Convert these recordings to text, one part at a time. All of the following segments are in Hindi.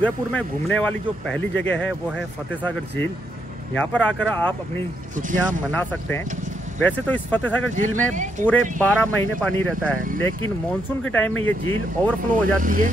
उदयपुर में घूमने वाली जो पहली जगह है, वो है फतेह सागर झील। यहाँ पर आकर आप अपनी छुट्टियाँ मना सकते हैं। वैसे तो इस फतेह सागर झील में पूरे 12 महीने पानी रहता है, लेकिन मानसून के टाइम में ये झील ओवरफ्लो हो जाती है,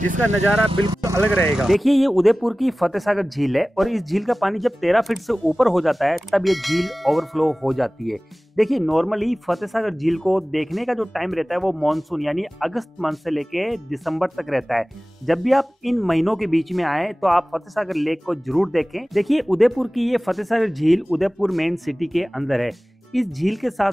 जिसका नज़ारा बिल्कुल अलग रहेगा। देखिए, ये उदयपुर की फतेह सागर झील है और इस झील का पानी जब तेरह फीट से ऊपर हो जाता है, तब ये झील ओवरफ्लो हो जाती है। देखिए नॉर्मली फतेह सागर झील को देखने का जो टाइम रहता है, वो मानसून यानी अगस्त मंथ से लेके दिसंबर तक रहता है। जब भी आप इन महीनों के बीच में आए तो आप फतेह सागर लेक को ज़रूर देखें। देखिए, उदयपुर की ये फतेह सागर झील उदयपुर मेन सिटी के अंदर है। इस झील के साथ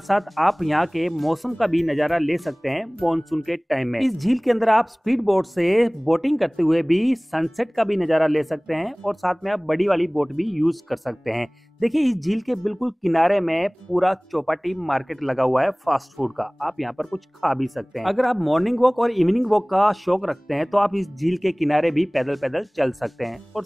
साथ आप यहाँ के मौसम का भी नज़ारा ले सकते हैं मानसून के टाइम में। इस झील के अंदर आप स्पीड बोट से बोटिंग करते हुए भी सनसेट का भी नज़ारा ले सकते हैं और साथ में आप बड़ी वाली बोट भी यूज़ कर सकते हैं। देखिए, इस झील के बिल्कुल किनारे में पूरा चौपाटी मार्केट लगा हुआ है फास्ट फ़ूड का। आप यहाँ पर कुछ खा भी सकते हैं। अगर आप मॉर्निंग वॉक और इवनिंग वॉक का शौक रखते हैं तो आप इस झील के किनारे भी पैदल पैदल चल सकते हैं और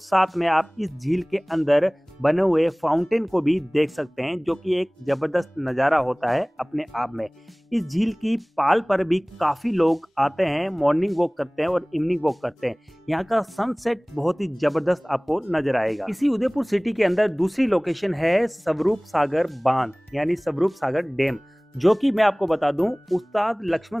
साथ में आप इस झील के अंदर बने हुए फाउंटेन को भी देख सकते हैं, जो कि एक ज़बरदस्त नज़ारा होता है अपने आप में। इस झील की पाल पर भी काफ़ी लोग आते हैं मॉर्निंग वॉक करते हैं और इवनिंग वॉक करते हैं। यहाँ का सनसेट बहुत ही ज़बरदस्त आपको नज़र आएगा। इसी उदयपुर सिटी के अंदर दूसरी लोकेशन है स्वरूप सागर बाँध, यानी स्वरूप सागर डैम जो कि मैं आपको बता दूँ, उस्ताद लक्ष्मण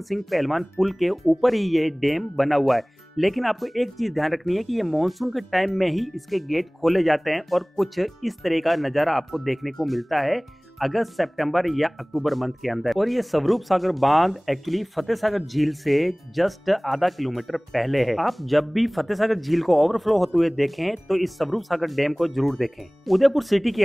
सिंह पहलवान पुल के ऊपर ही ये डैम बना हुआ है। लेकिन आपको एक चीज़ ध्यान रखनी है कि ये मानसून के टाइम में ही इसके गेट खोले जाते हैं और कुछ इस तरह का नज़ारा आपको देखने को मिलता है। अगस्त, सितंबर या अक्टूबर मंथ के अंदर। और ये स्वरूप सागर बाँध एक्चुअली फतेह सागर झील से जस्ट आधा किलोमीटर पहले है। आप जब भी फतेह सागर झील को ओवरफ्लो होते हुए देखें तो इस स्वरूप सागर डैम को ज़रूर देखें। उदयपुर सिटी के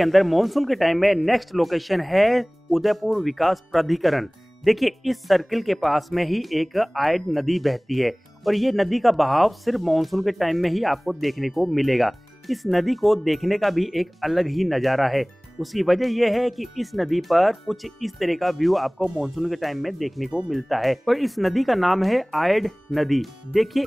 अंदर मानसून के टाइम में नेक्स्ट लोकेशन है उदयपुर विकास प्राधिकरण। देखिए, इस सर्किल के पास में ही एक आयड नदी बहती है और ये नदी का बहाव सिर्फ़ मानसून के टाइम में ही आपको देखने को मिलेगा। इस नदी को देखने का भी एक अलग ही नज़ारा है। उसकी वजह यह है कि इस नदी पर कुछ इस तरह का व्यू आपको मानसून के टाइम में देखने को मिलता है। और इस नदी का नाम है आयड नदी। देखिए,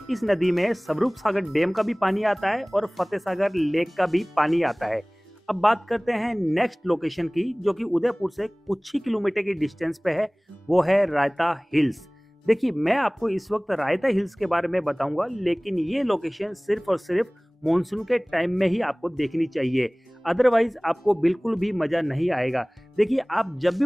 इस नदी में स्वरूप सागर डैम का भी पानी आता है और फतेह सागर लेक का भी पानी आता है। अब बात करते हैं नेक्स्ट लोकेशन की, जो कि उदयपुर से कुछ ही किलोमीटर की डिस्टेंस पे है, वो है रायता हिल्स देखिए, मैं आपको इस वक्त रायता हिल्स के बारे में बताऊँगा, लेकिन ये लोकेशन सिर्फ़ और सिर्फ़ मानसून के टाइम में ही आपको देखनी चाहिए। अदरवाइज़ आपको बिल्कुल भी मज़ा नहीं आएगा। देखिए, आप जब भी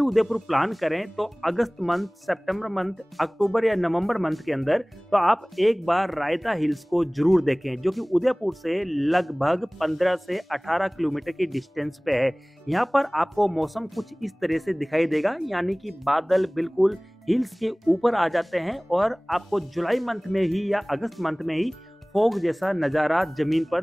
उदयपुर प्लान करें तो अगस्त मंथ सितंबर मंथ अक्टूबर या नवंबर मंथ के अंदर तो आप एक बार रायता हिल्स को ज़रूर देखें, जो कि उदयपुर से लगभग 15 से 18 किलोमीटर की डिस्टेंस पे है। यहाँ पर आपको मौसम कुछ इस तरह से दिखाई देगा, यानी कि बादल बिल्कुल हिल्स के ऊपर आ जाते हैं, और आपको जुलाई मंथ में ही या अगस्त मंथ में ही फोग जैसा नज़ारा ज़मीन पर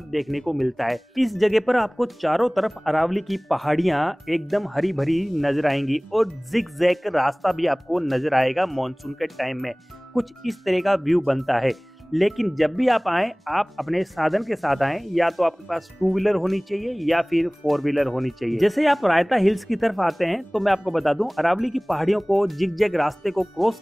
देखने को मिलता है। इस जगह पर आपको चारों तरफ़ अरावली की पहाड़ियाँ एकदम हरी भरी नज़र आएँगी और जिक जैक रास्ता भी आपको नज़र आएगा मानसून के टाइम में। कुछ इस तरह का व्यू बनता है। लेकिन जब भी आप आए, आप अपने साधन के साथ आए, या तो आपके पास टू व्हीलर होनी चाहिए, या फिर फोर व्हीलर होनी चाहिए। जैसे आप रायता हिल्स की तरफ़ आते हैं तो मैं आपको बता दूँ, अरावली की पहाड़ियों को जिग जग रास्ते को क्रॉस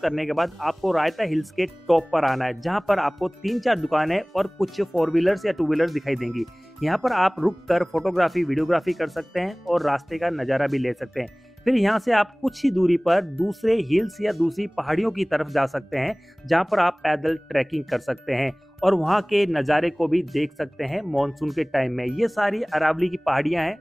करने के बाद आपको रायता हिल्स के टॉप पर आना है, जहाँ पर आपको तीन चार दुकानें और कुछ फोर व्हीलर या टू व्हीलर दिखाई देंगी। यहाँ पर आप रुक कर फोटोग्राफी वीडियोग्राफी कर सकते हैं और रास्ते का नज़ारा भी ले सकते हैं। फिर यहाँ से आप कुछ ही दूरी पर दूसरे हिल्स या दूसरी पहाड़ियों की तरफ़ जा सकते हैं, जहाँ पर आप पैदल ट्रैकिंग कर सकते हैं और वहाँ के नज़ारे को भी देख सकते हैं मानसून के टाइम में। ये सारी अरावली की पहाड़ियाँ हैं,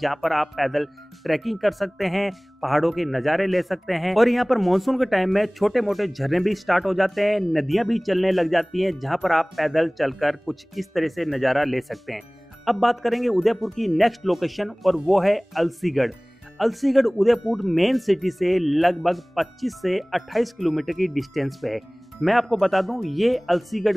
जहाँ पर आप पैदल ट्रैकिंग कर सकते हैं, पहाड़ों के नज़ारे ले सकते हैं और यहाँ पर मानसून के टाइम में छोटे मोटे झरने भी स्टार्ट हो जाते हैं, नदियाँ भी चलने लग जाती हैं, जहाँ पर आप पैदल चलकर कुछ इस तरह से नज़ारा ले सकते हैं। अब बात करेंगे उदयपुर की नेक्स्ट लोकेशन और वो है अलसीगढ़। अलसीगढ़ उदयपुर मेन सिटी से लगभग 25 से 28 किलोमीटर की डिस्टेंस पे है। मैं आपको बता दूँ, ये अलसीगढ़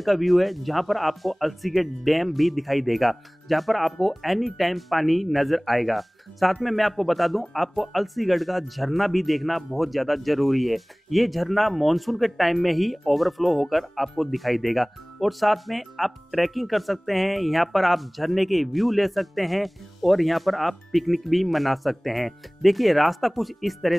का व्यू है, जहाँ पर आपको अलसीगढ़ डैम भी दिखाई देगा, जहाँ पर आपको एनी टाइम पानी नज़र आएगा। साथ में मैं आपको बता दूँ, आपको अलसीगढ़ का झरना भी देखना बहुत ज़्यादा ज़रूरी है। ये झरना मानसून के टाइम में ही ओवरफ्लो होकर आपको दिखाई देगा। और साथ में आप ट्रैकिंग कर सकते हैं, यहाँ पर आप झरने के व्यू ले सकते हैं और यहाँ पर आप पिकनिक भी मना सकते हैं। देखिए, रास्ता कुछ इस तरह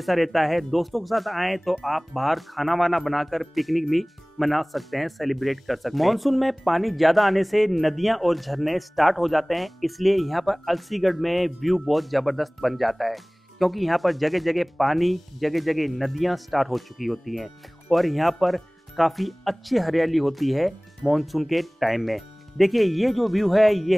सा रहता है, दोस्तों के साथ आए तो आप बाहर खाना वाना बनाकर पिकनिक भी मना सकते हैं सेलिब्रेट कर सकते हैं। मानसून में पानी ज़्यादा आने से नदियाँ और झरने स्टार्ट हो जाते हैं, इसलिए यहाँ पर अलसीगढ़ में व्यू बहुत ज़बरदस्त बन जाता है, क्योंकि यहाँ पर जगह जगह पानी जगह जगह नदियाँ स्टार्ट हो चुकी होती हैं, और यहाँ पर काफ़ी अच्छी हरियाली होती है मानसून के टाइम में। देखिए, ये जो व्यू है, ये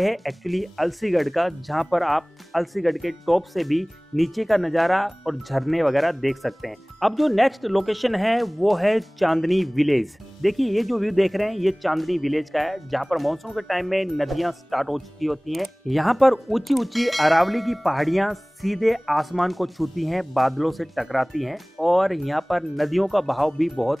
है एक्चुअली अलसीगढ़ का, जहाँ पर आप अलसीगढ़ के टॉप से भी नीचे का नज़ारा और झरने वगैरह देख सकते हैं। अब जो नेक्स्ट लोकेशन है, वो है चांदनी विलेज देखिए, ये जो व्यू देख रहे हैं, ये चांदनी विलेज का है, जहाँ पर मानसून के टाइम में नदियाँ स्टार्ट हो चुकी होती हैं। यहाँ पर ऊँची ऊँची अरावली की पहाड़ियाँ सीधे आसमान को छूती हैं, बादलों से टकराती हैं और यहाँ पर नदियों का बहाव भी बहुत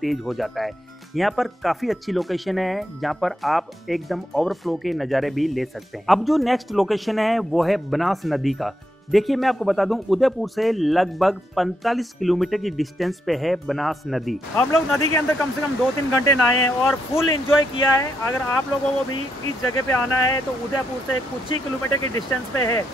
तेज हो जाता है। यहाँ पर काफ़ी अच्छी लोकेशन है, जहाँ पर आप एकदम ओवरफ्लो के नज़ारे भी ले सकते हैं। अब जो नेक्स्ट लोकेशन है, वो है बनास नदी का। देखिए, मैं आपको बता दूँ, उदयपुर से लगभग 45 किलोमीटर की डिस्टेंस पे है बनास नदी। हम लोग नदी के अंदर कम से कम दो तीन घंटे नहाए हैं और फुल एंजॉय किया है। अगर आप लोगों को भी इस जगह पे आना है तो उदयपुर से कुछ ही किलोमीटर की डिस्टेंस पे है।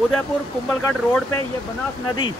उदयपुर कुंभलगढ़ रोड पे ये बनास नदी।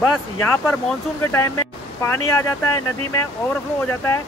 बस यहाँ पर मानसून के टाइम में पानी आ जाता है, नदी में ओवरफ्लो हो जाता है।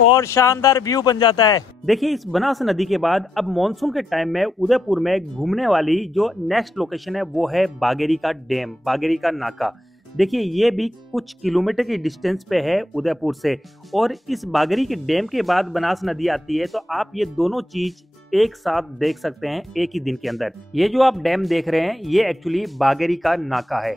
और शानदार व्यू बन जाता है। देखिए, इस बनास नदी के बाद अब मानसून के टाइम में उदयपुर में घूमने वाली जो नेक्स्ट लोकेशन है, वो है बागेरी का डैम बागेरी का नाका। देखिए, ये भी कुछ किलोमीटर की डिस्टेंस पे है उदयपुर से। और इस बागेरी के डैम के बाद बनास नदी आती है तो आप ये दोनों चीज़ एक साथ देख सकते हैं, एक ही दिन के अंदर। ये जो आप डैम देख रहे हैं, ये एक्चुअली बागेरी का नाका है।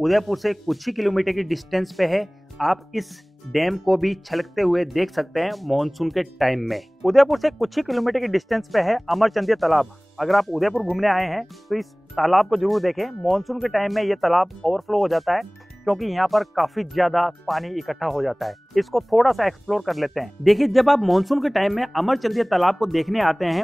उदयपुर से कुछ ही किलोमीटर की डिस्टेंस पे है। आप इस डैम को भी छलकते हुए देख सकते हैं मानसून के टाइम में। उदयपुर से कुछ ही किलोमीटर के डिस्टेंस पे है अमरचंदिया तालाब। अगर आप उदयपुर घूमने आए हैं तो इस तालाब को ज़रूर देखें। मानसून के टाइम में ये तालाब ओवरफ्लो हो जाता है। क्योंकि यहाँ पर काफ़ी ज़्यादा पानी इकट्ठा हो जाता है। इसको थोड़ा सा एक्सप्लोर कर लेते हैं। देखिए, जब आप मानसून के टाइम में अमरचंदिया तालाब को देखने आते हैं,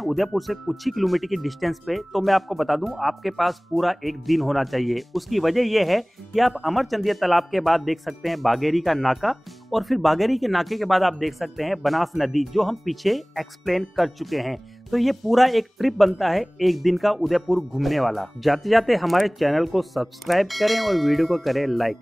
उदयपुर से कुछ ही किलोमीटर की डिस्टेंस पे तो मैं आपको बता दूँ, आपके पास पूरा एक दिन होना चाहिए। उसकी वजह यह है कि आप अमरचंदिया तालाब के बाद देख सकते हैं बागेरी का नाका, और फिर बागेरी के नाके के बाद आप देख सकते हैं बनास नदी, जो हम पीछे एक्सप्लेन कर चुके हैं। तो ये पूरा एक ट्रिप बनता है एक दिन का उदयपुर घूमने वाला। जाते जाते हमारे चैनल को सब्सक्राइब करें और वीडियो को करें लाइक